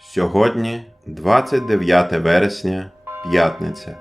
Сьогодні 29 вересня, п'ятниця.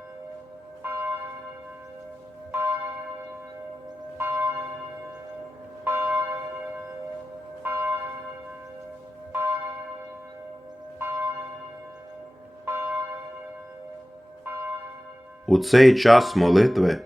У цей час молитви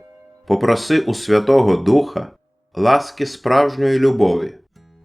попроси у Святого Духа ласки справжньої любові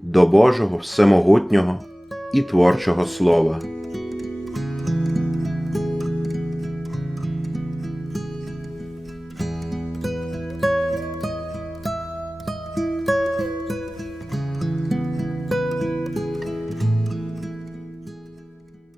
до Божого Всемогутнього і творчого Слова.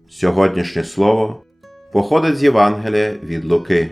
Сьогоднішнє слово походить з Євангелія від Луки.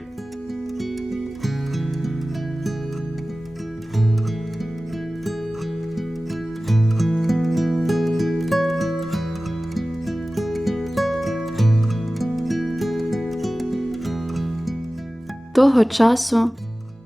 Того часу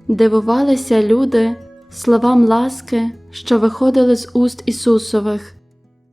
дивувалися люди словам ласки, що виходили з уст Ісусових,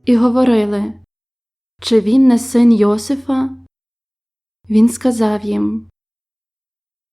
і говорили, чи він не син Йосифа? Він сказав їм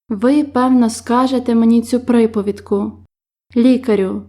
Ви, певно, скажете мені цю приповідку Лікарю,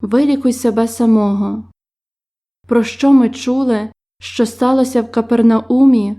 вилікуй себе самого. Про що ми чули, що сталося в Капернаумі?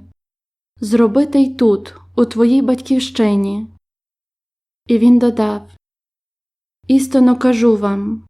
Зробити й тут, у твоїй батьківщині. І він додав Істинно кажу вам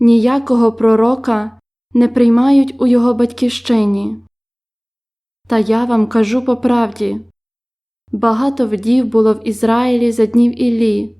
ніякого пророка не приймають у його батьківщині. Та я вам кажу по правді багато вдів було в Ізраїлі за днів Іллі,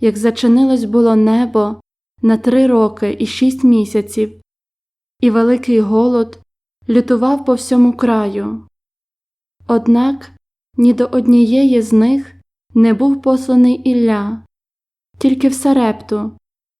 як зачинилось було небо на три роки і шість місяців, і великий голод лютував по всьому краю. Однак ні до однієї з них не був посланий Ілля, тільки в Сарепту,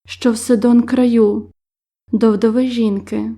що в Сидон краю, до вдови жінки.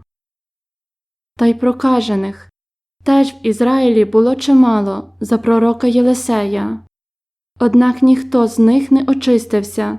Та й прокажених теж в Ізраїлі було чимало за пророка Єлисея, однак ніхто з них не очистився,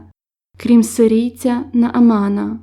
крім сирійця Наамана.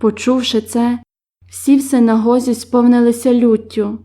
Почувши це, всі в синагозі сповнилися люттю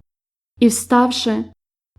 і, вставши,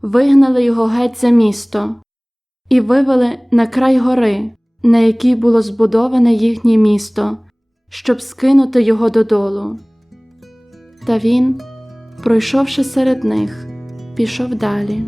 вигнали його геть за місто і вивели на край гори, на якій було збудоване їхнє місто, щоб скинути його додолу. Та він, пройшовши серед них, пішов далі.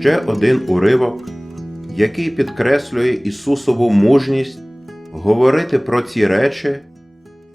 Ще один уривок, який підкреслює Ісусову мужність говорити про ці речі,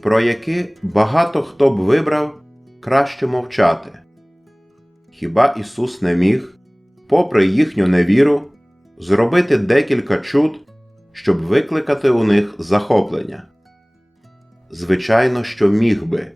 про які багато хто б вибрав краще мовчати. Хіба Ісус не міг, попри їхню невіру, зробити декілька чуд, щоб викликати у них захоплення? Звичайно, що міг би.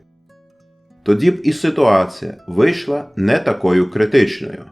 Тоді б і ситуація вийшла не такою критичною.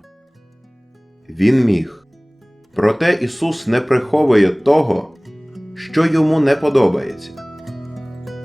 Він міг. Проте Ісус не приховує того, що йому не подобається.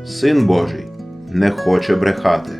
Син Божий не хоче брехати.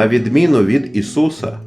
На відміну від Ісуса,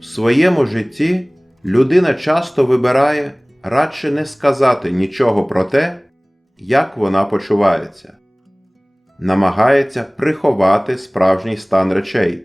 в своєму житті людина часто вибирає радше не сказати нічого про те, як вона почувається, намагається приховати справжній стан речей,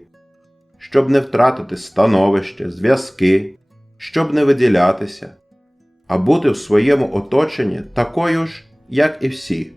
щоб не втратити становище, зв'язки, щоб не виділятися, а бути в своєму оточенні такою ж, як і всі,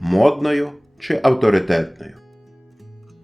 модною чи авторитетною.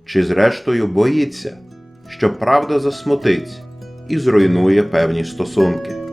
Чи зрештою боїться, що правда засмутить і зруйнує певні стосунки.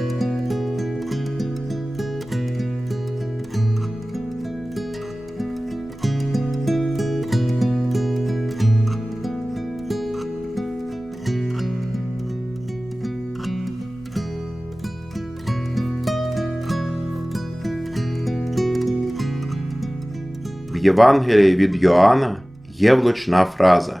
Євангелії від Йоанна є влучна фраза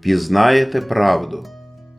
Пізнаєте правду,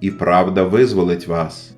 і правда визволить вас.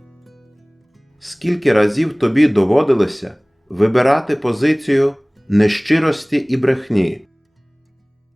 Скільки разів тобі доводилося вибирати позицію нещирості і брехні?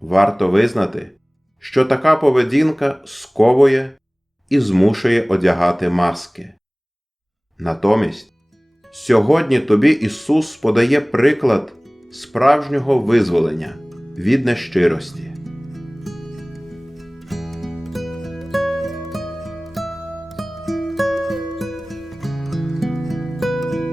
Варто визнати, що така поведінка сковує і змушує одягати маски. Натомість, сьогодні тобі Ісус подає приклад справжнього визволення від нещирості.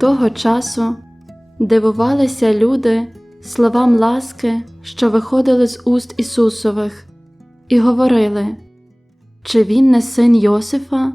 Того часу дивувалися люди словам ласки, що виходили з уст Ісусових, і говорили, чи він не син Йосифа?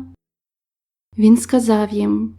Він сказав їм: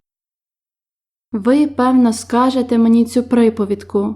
Ви, певно, скажете мені цю приповідку,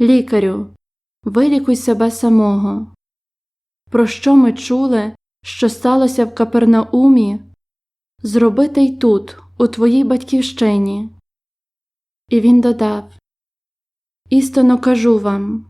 лікарю, вилікуй себе самого. Про що ми чули, що сталося в Капернаумі, зробити й тут, у твоїй батьківщині. І він додав Істинно кажу вам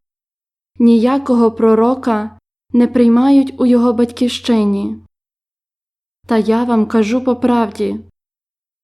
ніякого пророка не приймають у його батьківщині. Та я вам кажу по правді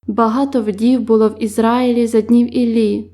багато вдів було в Ізраїлі за днів Іллі,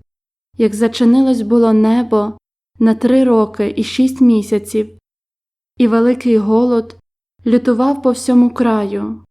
як зачинилось було небо на три роки і шість місяців, і великий голод лютував по всьому краю.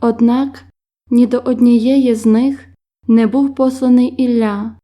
Однак ні до однієї з них не був посланий Ілля,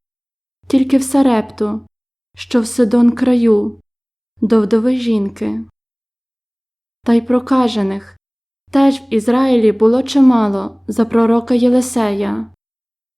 тільки в Сарепту, що в Сидон краю, до вдови жінки. Та й прокажених теж в Ізраїлі було чимало за пророка Єлисея,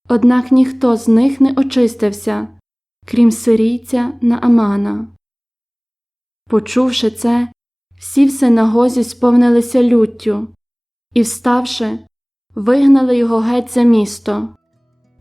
однак ніхто з них не очистився, крім сирійця Наамана. Почувши це, всі в синагозі сповнилися люттю і, вставши, вигнали його геть за місто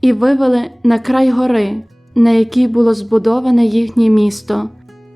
і вивели на край гори, на якій було збудоване їхнє місто,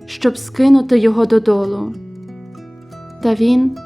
щоб скинути його додолу. Та він,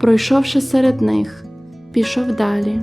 пройшовши серед них, пішов далі.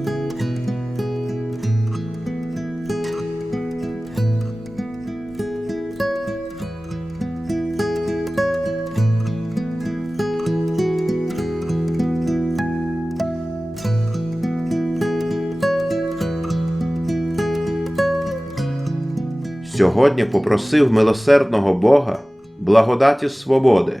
Сьогодні попросив милосердного Бога благодаті свободи,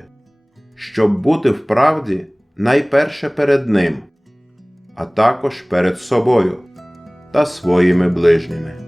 щоб бути в правді найперше перед Ним, а також перед собою та своїми ближніми.